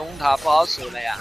攻塔不好受了呀。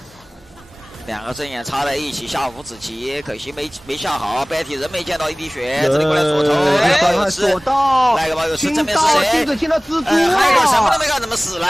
两个阵眼插在一起下五子棋，可惜没没下好，白体人没见到一滴血，这里过来左头，哎，锁到，来个保佑是正面是谁？亲自听到蜘蛛，还有什么都没干，怎么死了？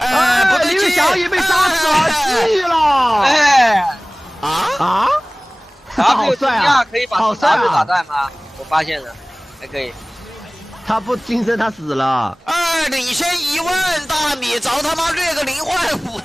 哎，不对劲，小也被杀死了，气了，哎，啊？啊，好帅啊，可以把好帅打断吗？我发现了，还可以。他不晋升，他死了。二领先一万，大米找他妈掠个零换五。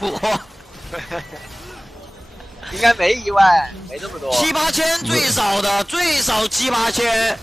应该没一万，没这么多。七八千最少的，最少七八千。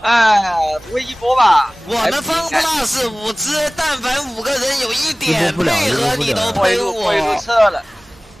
哎，不会一波吧？我们方 plus 五只，但凡五个人有一点配合，你都喷我回路撤了，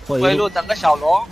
回路等个小龙。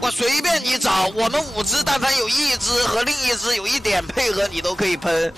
我随便你找，我们五只，但凡有一只和另一只有一点配合，你都可以喷。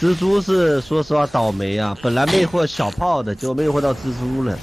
蜘蛛是说实话倒霉啊，本来魅惑小炮的，结果魅惑到蜘蛛了。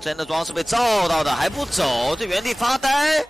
真的装是被照到的，还不走，在原地发呆。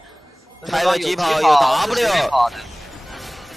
开了疾跑有 W，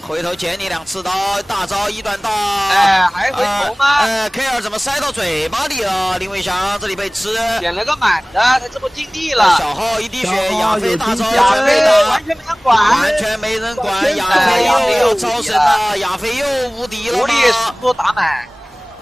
回头捡你两次刀，大招一段大。哎，还回头吗？呃，K 二怎么塞到嘴巴里了？林伟翔这里被吃，捡了个满的，他这不尽力了。小号一滴血，亚飞大招亚飞完全没人管，完全没人管。亚飞又要超神了，亚飞又无敌了。无力多打满，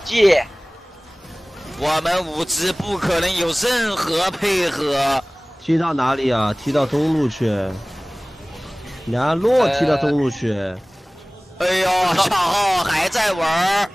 借。我们五只不可能有任何配合。踢到哪里啊？踢到中路去。梁洛踢到中路去。哎呦，小号还在玩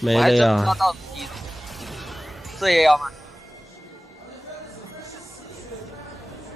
没了呀。这也要吗？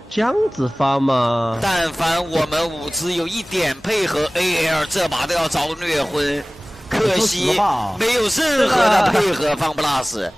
这样子发吗？但凡我们五只有一点配合，AL 这把都要遭虐昏。可惜没有任何的配合，方 plus。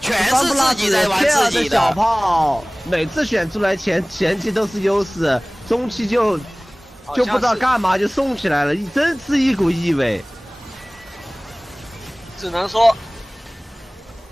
全是自己在玩自己的小炮，每次选出来前前期都是优势，中期就就不知道干嘛就送起来了，真是一股异味。只能说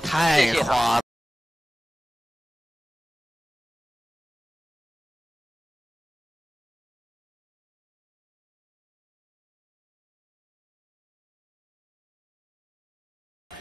太花。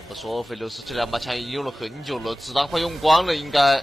不说，费六十这两把枪已经用了很久了，子弹快用光了，应该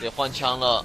得换枪了。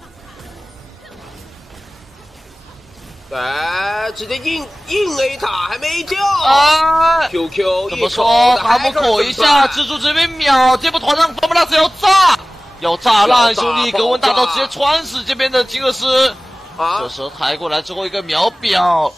哎，直接硬硬 A 塔还没掉啊！QQ 怎么说？他们躲一下，蜘蛛这边秒，这波团战方不拉斯要炸，要炸烂兄弟！格温大刀直接穿死这边的金克斯，这时候抬过来之后一个秒表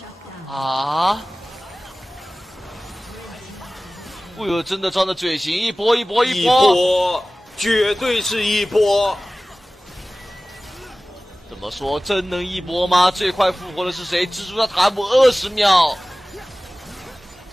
啊！哎呦，真的装的嘴型，一波一波一波，绝对是一波。怎么说？真能一波吗？最快复活的是谁？蜘蛛的塔姆二十秒，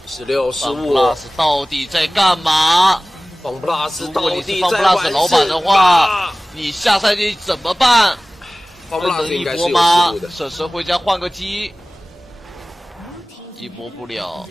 十六十五。到底在干嘛？方布拉斯，如果你是方布拉斯老板的话，你下赛季怎么办？方布拉斯一波吗？舍蛇回家换个机，一波不了。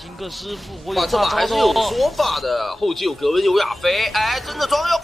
金克师傅，我这把还是有说法的。后期有格温，有亚飞，哎，真的装要。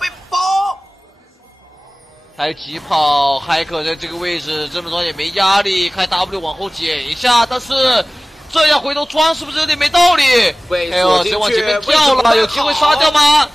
开疾跑，海可在这个位置，这么装也没压力。开 W 往后减一下，但是这样回头装是不是有点没道理？哎呦，谁往前面跳了？有机会杀掉吗？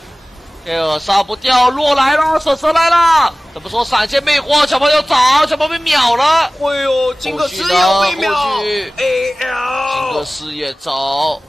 哎呦，杀不掉，落来了，蛇蛇来了。怎么说？闪现魅惑，小朋友找，小朋友被秒了。哎呦，金克斯要被秒。金克斯也找。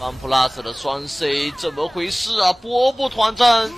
One Plus 的双 C 怎么回事啊？波波团战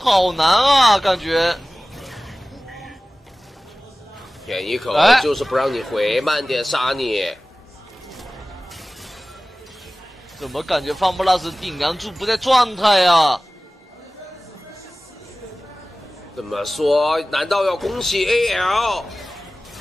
好难啊，感觉。舔一口就是不让你回，慢点杀你。怎么感觉 One Plus 顶梁柱不在状态啊？怎么说？难道要恭喜 AL？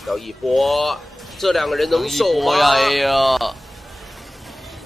要一波？这两个人能守吗？呀 AL。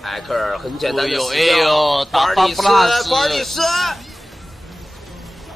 艾克尔很简单的有 A 哦，打巴里斯，巴里斯，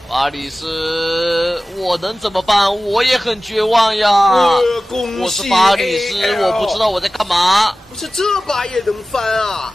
巴里斯，我能怎么办？我也很绝望呀！我是巴里斯，我不知道我在干嘛。不是这把也能翻啊！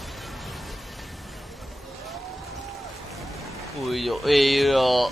哎呦哎呦！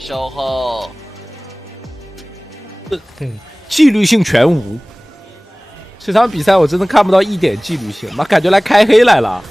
消耗，对，纪律性全无。这场比赛我真的看不到一点纪律性，妈感觉来开黑来了。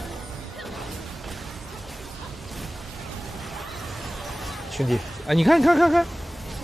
兄弟，啊，你看，看，看，看，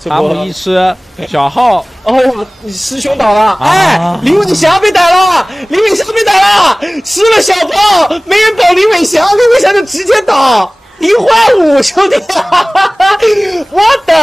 阿姆一吃小号，哦呦，你师兄倒了！哎，林伟翔被逮了，林伟翔被逮了，吃了小炮，没人保林伟翔，林伟翔就直接倒，一换五，兄弟，What the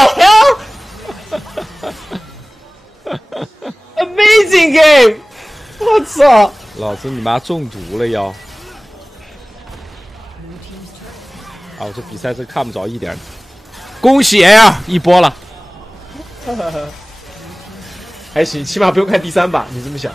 hell？Amazing game！我操！老子你妈中毒了要！啊，我这比赛是看不着一点。恭喜呀，一波了。还行，起码不用看第三把。你这么想？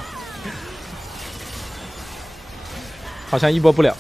好像一波不了，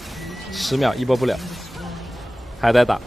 十秒一波不了，还在打。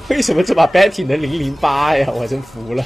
为什么这把 Betty 能零零八呀？我真服了。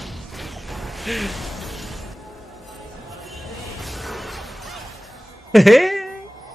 嘿 嘿，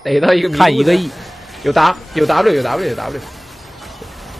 逮到一个看一个亿，有 W 有 W 有 W 有 W。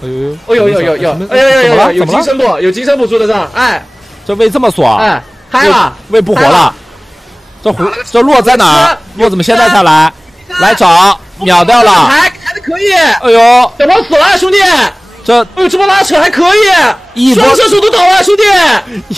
哎呦呦，哎呦呦呦呦，哎呦呦呦，有金身不？有金身不？住得上？哎，这位这么爽，哎，嗨了，位不活了。这胡这洛在哪？洛怎么现在才来？来找，秒掉了。还还的可以。哎呦，小猫死了，兄弟。这哎呦，这波拉扯还可以。双射手都倒了，兄弟。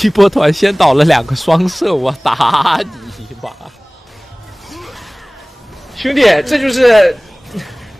一波团先倒了两个双射，我打你妈！兄弟，这就是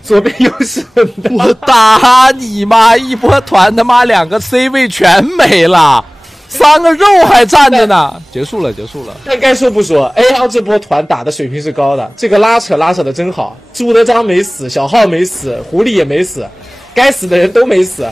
左边优势。我打你妈！一波团他妈两个 C 位全没了，三个肉还站着呢。结束了，结束了。但该说不说，AL 这波团打的水平是高的，这个拉扯拉扯的真好。朱德章没死，小号没死，狐狸也没死，该死的人都没死。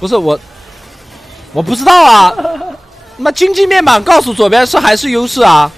不是我，我不知道啊。那经济面板告诉左边是还是优势啊？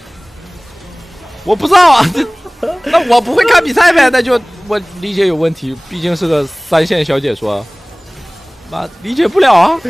我不知道啊，那我不会看比赛呗，那就我理解有问题，毕竟是个三线小解说，妈理解不了啊！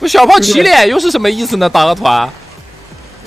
我小炮起脸又是什么意思呢？打个团？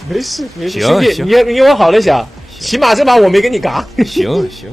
没事没事，兄弟，你你往好了想，起码这把我没跟你嘎。行行行行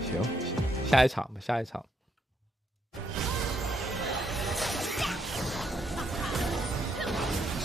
行行，下一场吧，下一场。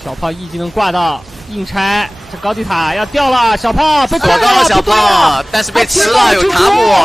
小炮一技能挂到，硬拆，这高地塔要掉了，小炮被躲到了，小炮，但是被吃了，有塔姆。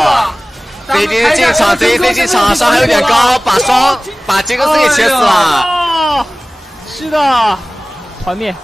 飞碟进场，飞碟进场，伤害有点高，把双把杰克斯给切死了。是的，团灭。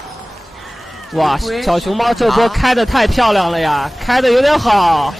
哇，小熊猫这波开的太漂亮了呀，开的有点好，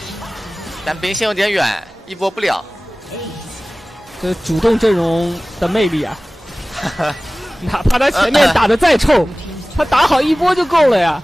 但兵线有点远，一波不了。这主动阵容的魅力啊！哪怕他前面打的再臭，他打好一波就够了呀。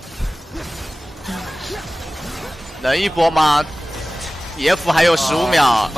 能一波吗？野辅还有十五秒，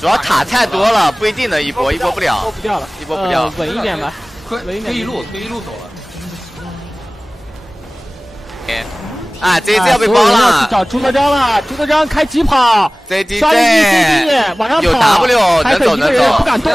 主要塔太多了，不一定能一波，一波不了，不掉了，一波不掉，稳一点吧，推推一路，推一路走了。啊，这一次要被包了。去找朱德章了，朱德章开疾跑，这一刷一击，往上跑，有 W 能走能走，不敢动。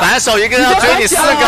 反手一个人要追你四个，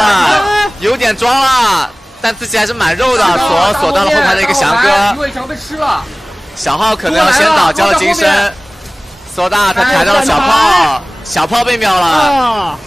有点装了，但自己还是蛮肉的，锁锁到了后排的一个翔哥。小号可能要先倒，交了金身。索大他抬到了小炮，小炮被秒了。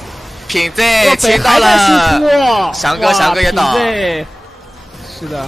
品 Z 清到了，翔哥翔哥也倒。是的。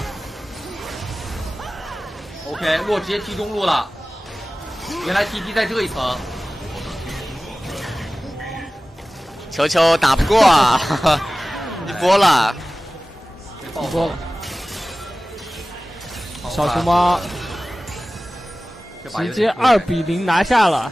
OK，洛直接踢中路了。原来 TP 在这一层。球球打不过，啊，一波了，一波了。小熊猫直接二比零拿下了。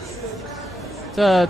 这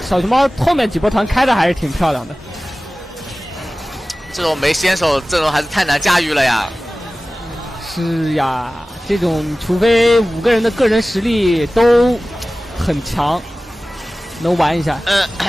小熊猫后面几波团开的还是挺漂亮的。这种没先手阵容还是太难驾驭了呀。是呀，这种除非五个人的个人实力都很强，能玩一下。嗯，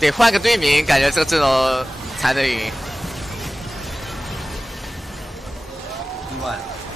得换个队名，感觉这个阵容才能赢。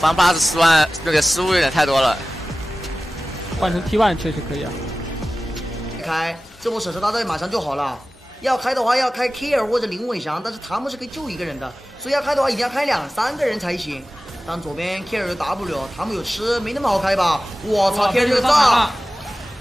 翻八十四万，那个失误有点太多了。换成 T one 确实可以啊。开这波手手大队马上就好了。要开的话要开 K 尔或者林伟翔，但是他们是可以救一个人的，所以要开的话一定要开两三个人才行。但左边 K 二有 W，他们有吃，没那么好开吧？我操，K 二炸了，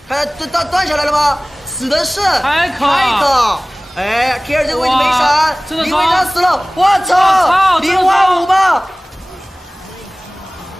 开断断断下来了吗？死的是海可海可，哎，K 二这个位置没哇闪，真的林伟装山死了，我我操操，零换五吗？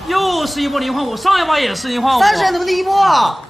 又是一波零换五，上一把也是零换五，三十人怎么第一波啊？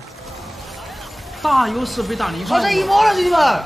大优势被打零好换五，像一波了，兄弟们。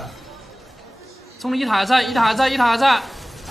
中了一塔还在，一塔还在，一塔还在，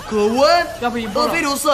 葛温，要被一波了。厄菲，留斯，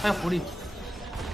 还有狐狸。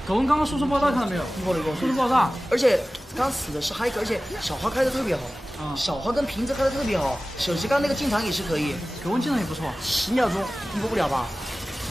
葛温刚刚输出爆炸看到没有？一波了一波，输出爆炸，而且刚死的是嗨克，而且小花开的特别好，啊。小花跟瓶子开的特别好，舍弃刚那个进场也是可以，葛温进场也不错，十秒钟一波不了吧？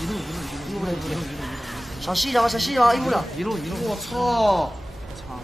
一路一路一路一路一路，一路一路，小细一下吧，小细一下吧，一波不了。一路一路，我操！操！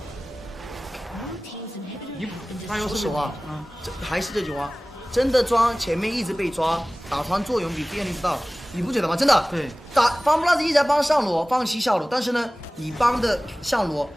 离谱，大优势被说实话嗯，这还是这句话，真的装前面一直被抓，打团作用比菲尔尼斯大，你不觉得吗？真的。对，打方布拉斯一直在帮上罗，放弃下罗，但是呢，你帮的上罗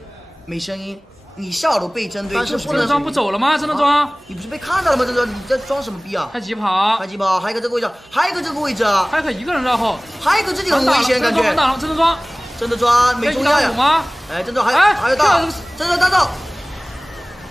没声音，你下罗被针对，但是不能真的装不走了吗？真的装，你不是被看到了吗？这个你在装什么逼啊？开疾跑开，疾跑，还有一个这个位置，还有一个这个位置啊，还可以一个人绕后，还有一个这里很危险，感觉真的装，真的装，没中下呀？打五吗？哎，真的还哎还有大这个，真的大招，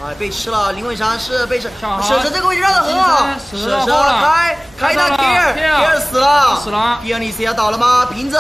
哎，被吃了，林伟山是被吃，舍舍这个位置绕的很好，舍舍开开到开到 K 了尔 K K 尔尔死了，死了。比尔尼斯要倒了吗？瓶子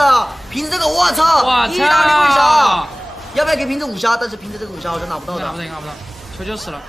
瓶子这个我操，我一打林伟山，，要不要给瓶子五杀？但是瓶子这个五杀好像拿不到的。拿不，到，拿不到，球球死了。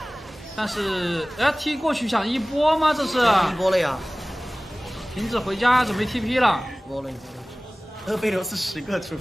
但是，哎，踢过去想一波吗？这是。一波了呀，瓶子回家准备 TP 了，一波了一波了，厄贝留斯十个出。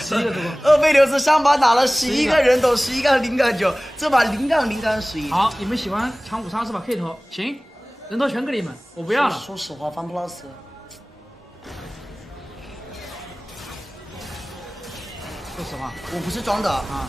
十一个出厄贝留斯上把打了十一个人头，十一杠零杠九，这把零杠零杠十一。好，你们喜欢抢五杀是吧？K 头，行，人头全给你们，我不要了。说实话，方 plus，说实话我不是装的，啊，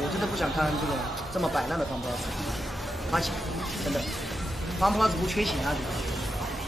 我真的不想看这种这么摆烂的方 plus，花钱，真的，方 plus 不缺钱啊，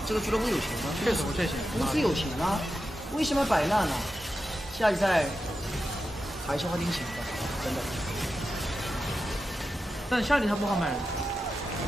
这个俱乐部有钱吗？确实不缺钱。公司有钱啊，为什么摆烂呢、下一赛还是花点钱吧，真的。但下一场不好买，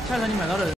下一场你买到的。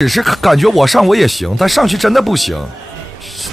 只是感觉我上我也行，但上去真的不行，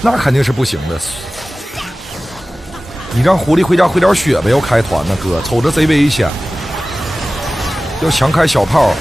那肯定是不行的。你让狐狸回家回点血呗，要开团呢，哥，瞅着贼危险。要强开小炮，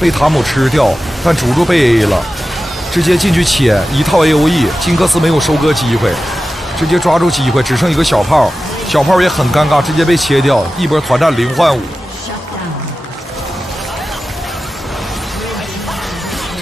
被塔姆吃掉，但猪猪被 A 了，直接进去切一套 A O E，金克斯没有收割机会，直接抓住机会，只剩一个小炮，小炮也很尴尬，直接被切掉，一波团战零换五。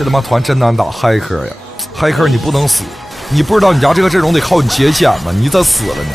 这他妈团真难打，嗨客呀，嗨客你不能死，你不知道你家这个阵容得靠你节俭吗？你咋死了呢？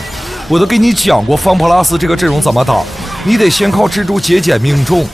我都给你讲过方普拉斯这个阵容怎么打，你得先靠蜘蛛节俭命中，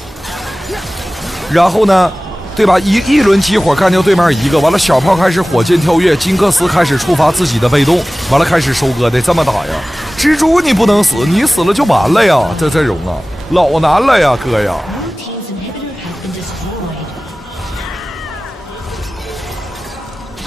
然后呢，对吧？一一轮集火干掉对面一个，完了小炮开始火箭跳跃，金克斯开始触发自己的被动，完了开始收割，得这么打呀。蜘蛛你不能死，你死了就完了呀，这阵容啊，老难了呀，哥呀。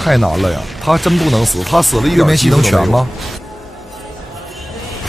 太难了呀！他真不能死，他死了一点没技能全吗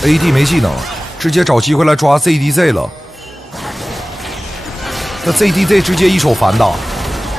？AD 没技能，直接找机会来抓 ZDZ 了。那 ZDZ 直接一手反打，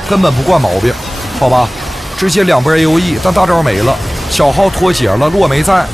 根本不惯毛病，好吧？直接两波 AOE，但大招没了，小号脱节了，洛没在。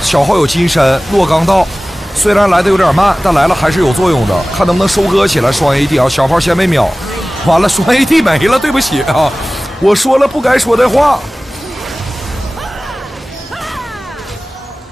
小号有金身，洛刚到，虽然来的有点慢，但来了还是有作用的，看能不能收割起来双 AD 啊！小炮先被秒，完了双 AD 没了，对不起啊，我说了不该说的话。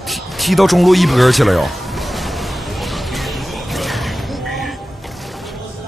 踢踢到中路一波去了哟。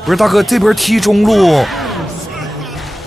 不是大哥，这波踢中路，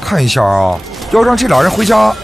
看一下啊，要让这俩人回家。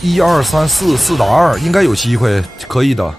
一二三四四打二，应该有机会，可以的。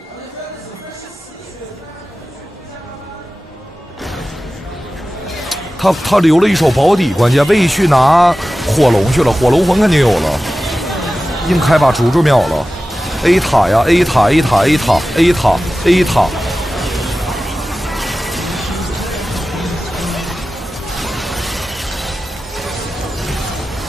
他他留了一手保底，关键魏去拿火龙去了，火龙魂肯定有了，硬开把猪猪秒了，A 塔呀 A 塔 A 塔 A 塔 A 塔 A 塔，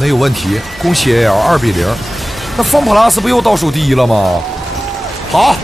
没有问题，恭喜 AL 二比零。那方 plus 不又倒数第一了吗？好，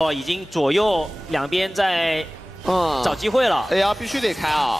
哦，已经左右两边在嗯找机会了。AL 必须得开啊，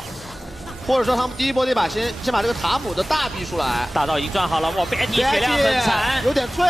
或者说他们第一波得把先先把这个塔姆的大逼出来。大招已经转好了，哇，Betty 血量很惨，有点脆。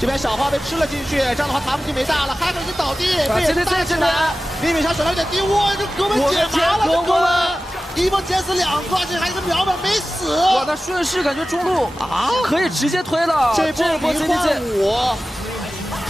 这边小花被吃了进去，这样的话塔姆就没大了，哈克已经倒地，啊被这这这这大起来。李敏祥手上有点低，哇，这哥们解麻了，这哥们一波捡死两个，这还有个秒本没死。哇，那顺势感觉中路啊可以直接推了，这波波零换五，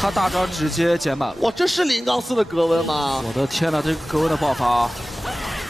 他大招直接减满了。哇，这是零杠四的格温吗？我的天呐，这个格温的爆发。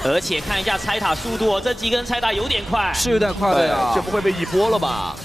而且看一下拆塔速度，这几个人拆塔有点快，是有点快的呀。这不会被一波了吧？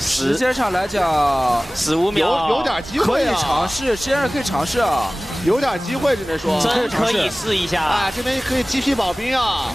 时间上来讲，十五秒，有有点机会可以尝试，时间上可以尝试啊，有点机会，只能说。真可以试一下。哎，这边可以击毙保兵啊，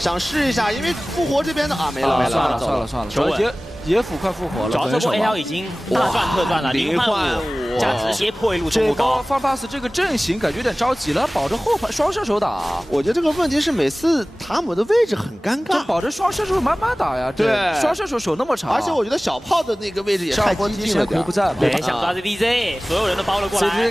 想试一下，因为复活这边的啊没了没了，算了算了算了，求稳野野辅快复活了，主要这波分手吧。AL 已经大赚特赚了，零换五加直接破一路冲这波不高。方 pass 这个阵型感觉有点着急了，保着后排双射手打，我觉得这个问题是每次塔姆的位置很尴尬，这保着双射手慢慢打呀，这对。双射手手那么长，而且我觉得小炮的那个位置也太上波提激进了点前回不在嘛，对，想抓 ZVZ，所有人都包了过来。直接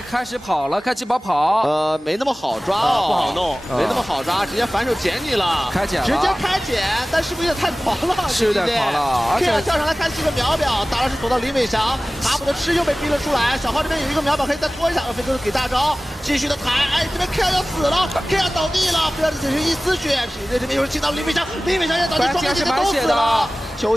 开始跑了，开机跑跑，呃，没那么好抓啊哦，不好弄。没那么好抓，直接反手捡你了，开捡了。直接开捡，但是不是有点太狂了？是有点狂了而且上来看是个秒表，打的是躲到林伟翔，塔姆的吃又被逼了出来，小号这边有一个秒表可以再拖一下，飞哥给大招，继续的抬，哎，这边 K 要死了，K 要倒地了，不要只剩一丝血，匹队这边又是进到林伟翔，林伟翔也倒地，双方姐姐都死了。球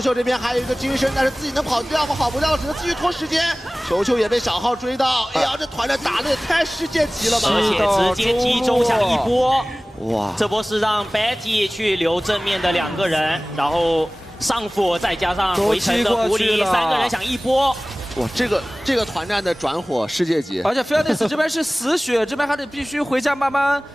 球这边还有一个金身，但是自己能跑掉吗？跑不掉了，只能继续拖时间。球球也被小号追到，哎呀，这团战打的也太世界级了吧！而且直接击中想一波，哇，这波是让 Betty 去留正面的两个人，然后上辅再加上回城的狐狸，三个人想一波。哇，这个这个团战的转火世界级，而且菲尔内斯这边是死血，这边还得必须回家慢慢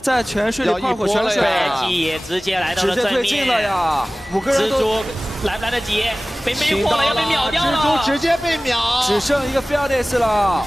在泉水里泡会泉水。也直接来到了直接正推进了，呀，五个人都蜘蛛来不来得及？被魅惑了，要被秒掉了。蜘蛛，直接被秒，只剩一个菲尔内斯了，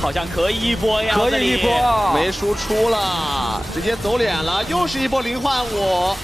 好像可以一波呀，可以一波，没输出了，直接走脸了，又是一波零换五，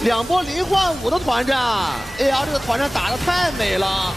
两波零换五的团战，AL 这个团战打的太美了。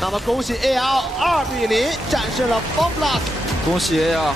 那么恭喜 AL 二比零战胜了 FunPlus，恭喜 AL，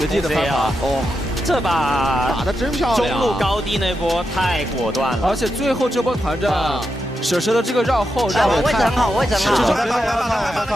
绝地的翻盘哦，这把打的真漂亮，中路高地那波太果断了，而且最后这波团战啊，舍舍的这个绕后哎，让我位置很好，我位置很好。是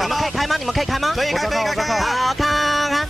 你们可以开吗？你们可以开吗？可以开可以开可以开好，看看。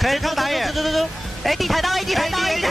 可以看打野走走走走。AD 抬刀，AD 抬刀，AD 抬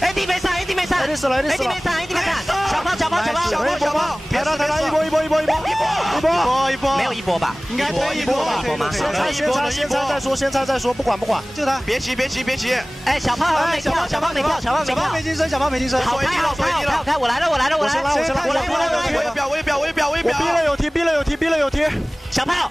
刀，AD 没闪没闪，AD 死了，AD 死了没闪，AD 没闪。小炮，小炮，小炮，小炮小炮抬刀抬刀一波一波一波一波一波一波没有一波吧？应该多一波吧？先拆先拆先拆再说，先拆再说，不管不管，就他，别急别急别急。哎，小炮没跳，小炮没跳，小炮没跳。没金身，小炮没金身。好开，好开，好开，好开！我来了，我来了，我来了！我先拉，我先拉，我来，我来，我来！表，我也表，我也表，我也表。逼了有踢，逼了有踢，逼了有踢。小炮，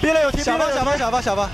逼了有踢，小炮小炮小炮小炮。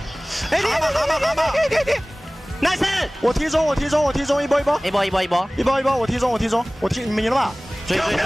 哎，蛤蟆蛤蟆蛤蟆。nice！我踢中，我踢中，我踢中，一波一波，一波一波一波，一波一波，我踢中，我踢中，我踢，你们赢了吧？追追追！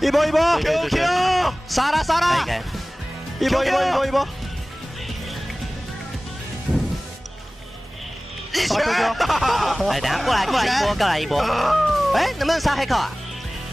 一波一波，Q Q，杀他杀他！一波一波一波一波。杀 QQ！哎，等下过来过来一波，过来一波。哎，能不能杀黑客啊？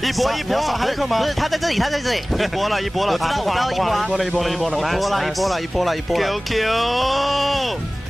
一波一波，杀黑客吗？不是，他在这里，他在这里。一波了，一波了，我知道，我知道一波啊。一波了，一波了，一波了，一波了，一波了，一波了，一波了。QQ。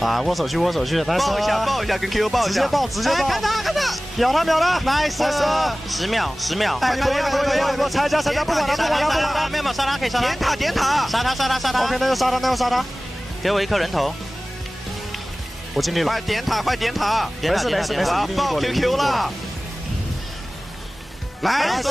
啊，握手去，握手去，来抱一下，抱一下，跟 QQ 抱一下，直接抱，直接抱，看他，看他，秒他，秒他，nice，十秒，十秒，哎，一波，一波，一波，一波，拆家，拆家，不管他，不管他，不管他，没有没有，杀他可以杀他，点塔，点塔，杀他，杀他，杀他，OK，那就杀他，那就杀他，给我一颗人头，我尽力了，快点塔，快点塔，没事没事没事，我要爆 QQ 了，来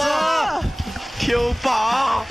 ，Q 宝。